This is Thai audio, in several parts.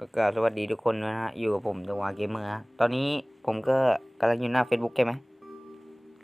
ก็กราบสวัสดีทุกคนนะฮะ อยู่กับผมเดวาเกมเมอร์ตอนนี้ผมก็กำลังอยู่หน้า Facebook ใช่ไหม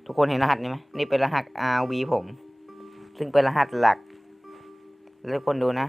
ทุกคนเห็นรหัสนี้ไหมนี่เป็นรหัส RV ผม ซึ่งเป็นรหัสหลัก แล้วทุกคนดูนะ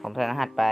ผมใส่รหัสไป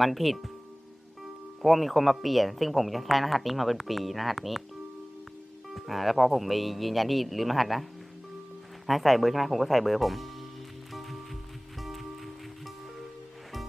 มันผิด เพราะมีคนมาเปลี่ยน ซึ่งผมจะใช้รหัสนี้มาเป็นปีรหัสนี้ อ่า แล้วพอผมไปยืนยันที่ลืมรหัสนะ ให้ใส่เบอร์ใช่ไหมผมก็ใส่เบอร์ผม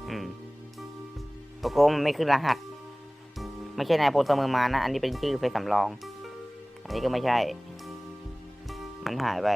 อืมโลโก้มันไม่ขึ้นรหัส ไม่ใช่นายโปรเสมอมานะ อันนี้เป็นชื่อเฟซสำรอง อันนี้ก็ไม่ใช่ มันหายไป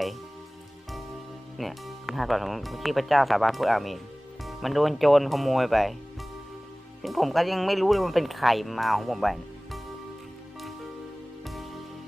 เนี่ยรหัสก่อนผมชื่อพระเจ้าสาบานพูดอาเมน มันโดนโจรขโมยไปซึ่งผมก็ยังไม่รู้เลยมันเป็นใครมาเอาของผมไป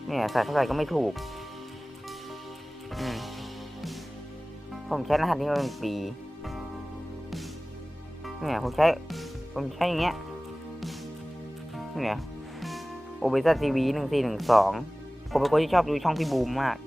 เนี่ยใส่เท่าไหร่ก็ไม่ถูก อืม ผมใช้รหัสนี้มาเป็นปี เนี่ยผมใช้ ผมใช้อย่างเงี้ย เนี่ยโอเบซ่าทีวีหนึ่งสี่หนึ่งสองผมเป็นคนที่ชอบดูช่องพี่บูมมาก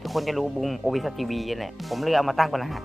ทุกคนจะรู้บูมโอเบซ่าทีวีนั่นแหละ ผมเลยเอามาตั้งเป็นรหัส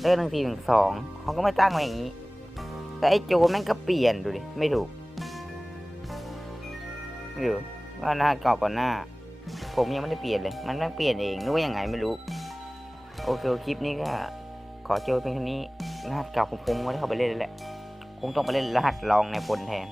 เลขหนึ่งสี่หนึ่งสองเขาก็ไม่ตั้งมาอย่างนี้ แต่ไอ้โจแม่งก็เปลี่ยนดูดิ ไม่ถูกหรือว่ารหัสเก่าก่อนหน้า ผมยังไม่ได้เปลี่ยนเลย มันไม่เปลี่ยนเองนึกว่ายังไงไม่รู้ โอเคคลิปนี้ก็ขอเจอเพียงเท่านี้รหัสเก่าผมคงไม่ได้เข้าไปเล่นแล้วแหละคงต้องไปเล่นรหัสลองในพลแทน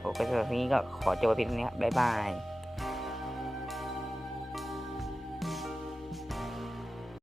โอเคสำหรับนี้ก็ขอเจอเพียงเท่านี้ครับบ๊ายบาย